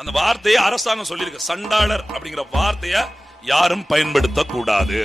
அந்த வார்த்தையை அரசாங்கம் சொல்லியிருக்கு. சண்டாளர் அப்படிங்கிற வார்த்தையை யாரும் பயன்படுத்த கூடாது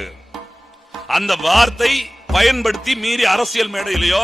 அந்த வார்த்தை பயன்படுத்தி மீறி அரசியல் மேடையிலயோ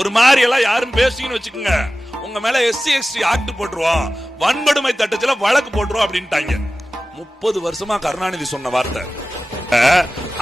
ஒரு மாதிரி எல்லாம் யாரும் பேசிங்கன்னு வச்சுக்கோங்க. உங்க மேல எஸ்சி எஸ்டி ஆக்ட் போட்டுருவோம். வன்கொடுமை தட்டச்சுல வழக்கு போட்டுருவோம் அப்படின்ட்டாங்க. முப்பது வருஷமா கருணாநிதி சொன்ன வார்த்தை.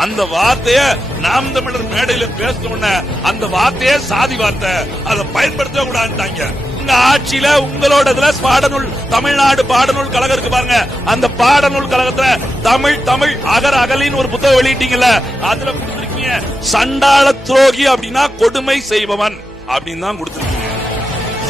அந்த வார்த்தைய நாம் தமிழர் மேடையில பேசணும்னு அந்த வார்த்தையே சாதி வார்த்தை. அதை பயன்படுத்தவே கூடாதுட்டாங்க உங்க ஆட்சியில உங்களோட இதுல பாடநூல் தமிழ்நாடு பாடநூல் கழகம் இருக்கு பாருங்க. அந்த பாடநூல் கழகத்துல தமிழ் தமிழ் அகர் அகலின்னு ஒரு புத்தகம் வெளியிட்டீங்கல்ல அதுல கொடுத்திருக்கீங்க சண்டாள துரோகி அப்படின்னா கொடுமை செய்பவன் அப்படின்னு தான் கொடுத்திருக்கீங்க.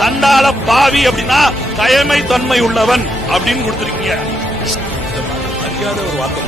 சண்டாள பாவி அப்படின்னா கயமை தன்மை உள்ளவன் அப்படின்னு கொடுத்திருக்கீங்க. அறியாத ஒரு வார்த்தை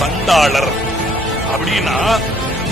சண்டாளர் அப்படின்னா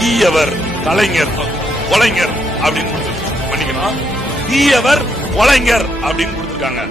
தீயவர் கலைஞர் கொலைஞர் அப்படின்னு கொடுத்திருக்காங்க. மன்னிக்கணும் தீயவர் கொலைஞர் அப்படின்னு கொடுத்திருக்காங்க.